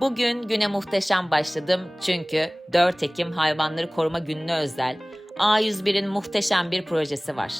Bugün güne muhteşem başladım çünkü 4 Ekim Hayvanları Koruma Günü'ne özel A101'in muhteşem bir projesi var.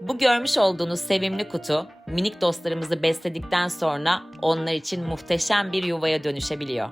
Bu görmüş olduğunuz sevimli kutu minik dostlarımızı besledikten sonra onlar için muhteşem bir yuvaya dönüşebiliyor.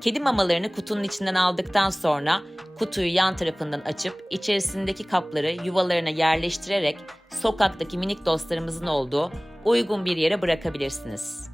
Kedi mamalarını kutunun içinden aldıktan sonra kutuyu yan tarafından açıp içerisindeki kapları yuvalarına yerleştirerek sokaktaki minik dostlarımızın olduğu uygun bir yere bırakabilirsiniz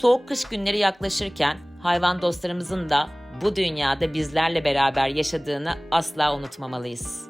soğuk kış günleri yaklaşırken hayvan dostlarımızın da bu dünyada bizlerle beraber yaşadığını asla unutmamalıyız.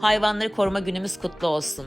Hayvanları koruma günümüz kutlu olsun.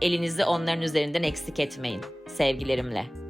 Elinizi onların üzerinden eksik etmeyin. Sevgilerimle. Müzik